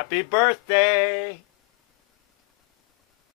Happy birthday